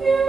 Yeah.